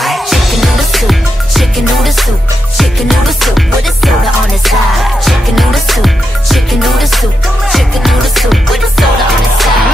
side. Chicken noodle soup, chicken noodle soup, chicken noodle soup with a soda on the side. Chicken noodle soup, chicken noodle soup, chicken noodle soup with a soda on the side.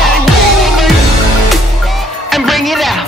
and bring it out.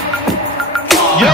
Yo.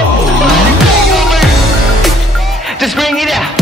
Just bring it out.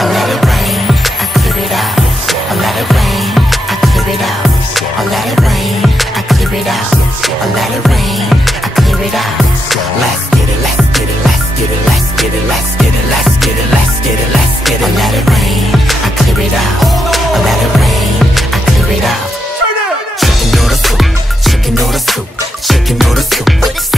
I let it rain, I clear it out. I let it rain, I clear it out. I let it rain, I clear it out. I let it rain,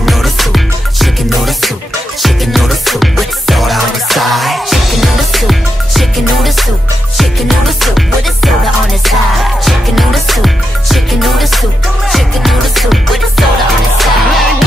Chicken noodle soup, chicken noodle soup, chicken noodle soup with soda on the side. Chicken noodle soup, chicken noodle soup, chicken noodle soup with a soda on the side. Chicken noodle soup, chicken noodle soup, chicken noodle soup with a soda on the side.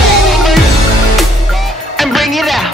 and bring it out.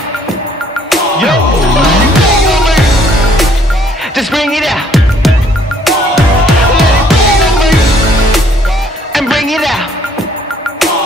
Yo. Just bring it out. And bring it out.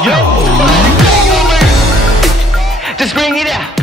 Yo. Bring it out.